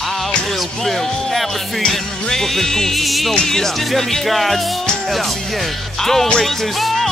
Ill Bill, Apathy, Brooklyn Goons and Snow Goons, Demigodz, LCN, Go Rakers.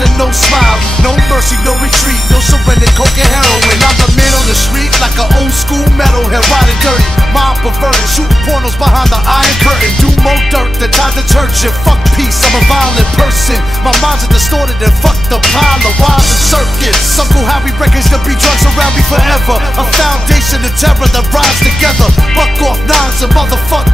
And no smile, no mercy, no retreat, no surrender, coke and heroin. I'm the man on the street like an old school metalhead, riding dirty. Mind perverted, shooting pornos behind the iron curtain. Do more dirt than ties the church and fuck peace. I'm a violent person. My mind's are distorted and fuck the pile of wires and circuits. Uncle Howie records to be drugs around me forever. A foundation of terror that rides together. Buck off nines and motherfuck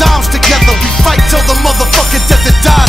dimes together. We fight till the motherfucking death and die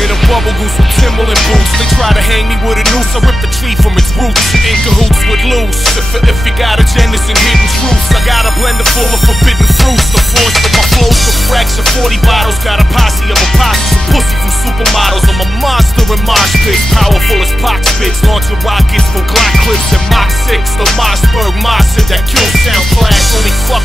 in a bubble goose with Timberland boots. They try to hang me with a noose. I rip the tree from its roots. In cahoots with loose. If, if you got agendas and hidden truths, I got a blender full of forbidden fruits. The force of my flows to fraction 40 bottles. Got a posse of apostles, a pussy from supermodels. I'm a monster in mosh pits, powerful as pox spits. Launching rockets from Glock clips and Mach 6. The Mossberg monster that kill sound clash. Only fuck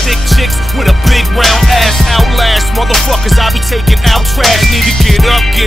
thick chicks with a big round ass. Outlast motherfuckers, I be taking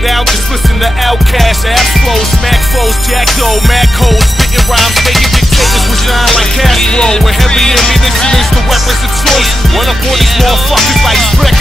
it out, just listen to Outcash, Ass Smack foes, Jackdo, Mac Hoes, spitting rhymes, making dictators with shine like Castro. With heavy ammunition is the weapons of choice. Run up on these motherfuckers like Shrek.